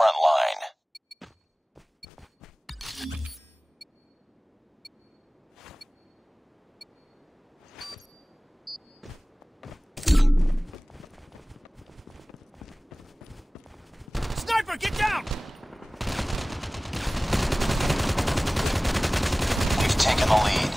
front line. Sniper, get down! We've taken the lead.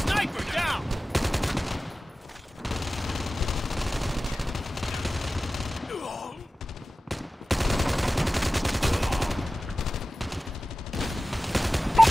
Sniper, down!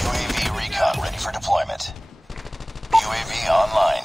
UAV recon ready for deployment. UAV online.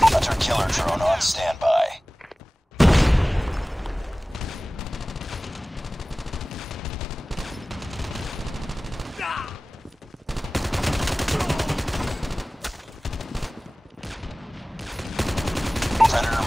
Hunter killer drone on standby.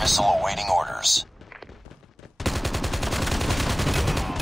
Missile awaiting orders.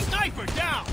Sniper, down!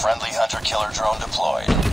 Friendly hunter killer drone deployed.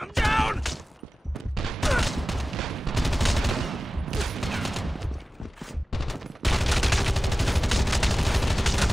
I'm down!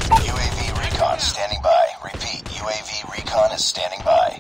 UAV recon standing by. Repeat, UAV recon is standing by.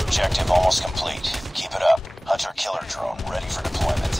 Objective almost complete. Keep it up. Hunter killer drone ready for deployment.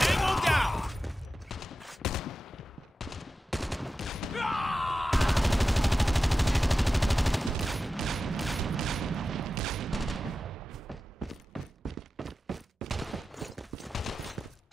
Tango down!